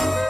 Oh,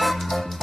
Música